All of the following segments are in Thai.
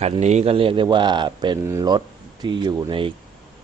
คันนี้ก็เรียกได้ว่าเป็นรถที่อยู่ใน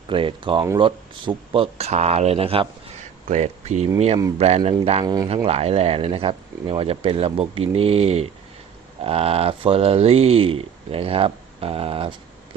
เกรดของรถซูเปอร์คาร์เลยนะครับ เกรดพรีเมียมแบรนด์ดัง ๆ ทั้งหลายแหล่เลยนะครับ ไม่ว่าจะเป็น Lamborghini เฟอร์รารี่นะครับ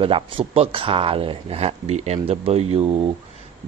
ระดับซูเปอร์คาร์เลยนะฮะ BMW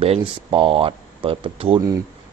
Benz Sport เปิดประทุน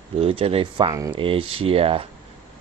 หรือจะในฝั่งเอเชีย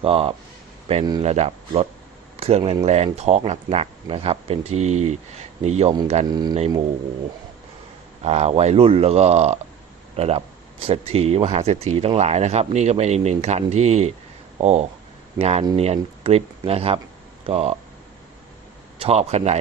ก็เป็นระดับรถ เครื่องแรงๆทอร์กหนักๆนะครับ เป็นที่นิยมกันในหมู่วัยรุ่นแล้วก็ระดับเศรษฐีมหาเศรษฐีทั้งหลายนะครับ นี่ก็เป็นอีกหนึ่งคันที่ โอ้งานเนียนกริปนะครับ ก็ชอบคันไหน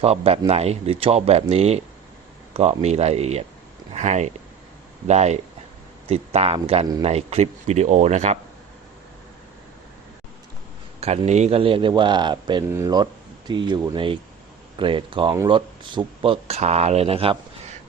ชอบแบบไหนหรือชอบแบบนี้ ก็มีรายละเอียดให้ได้ติดตามกันในคลิปวิดีโอนะครับ คันนี้ก็เรียกได้ว่าเป็นรถที่อยู่ในเกรดของรถซูเปอร์คาร์เลยนะครับ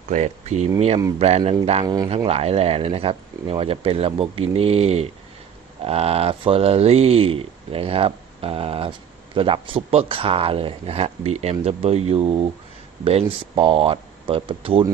เกรดพรีเมียมแบรนด์ดัง ๆ ทั้งหลายแหล่เลยนะครับ ไม่ว่าจะเป็น Lamborghini อ่าเฟอร์รารี่นะครับอ่าระดับซูเปอร์คาร์เลยนะฮะ BMW Benz Sport เปิดประทุน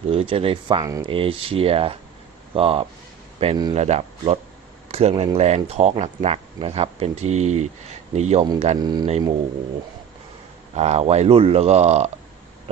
หรือจะในฝั่งเอเชีย ก็เป็นระดับรถ เครื่องแรงๆทอร์กหนักๆนะครับ เป็นที่นิยมกันในหมู่วัยรุ่นแล้วก็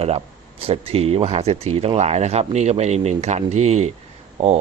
ระดับเศรษฐีมหาเศรษฐีทั้งหลายนะครับ นี่ก็เป็นอีกหนึ่งคันที่ โอ้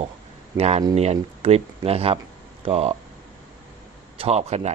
งานเนียนกริปนะครับ ก็ชอบคันไหน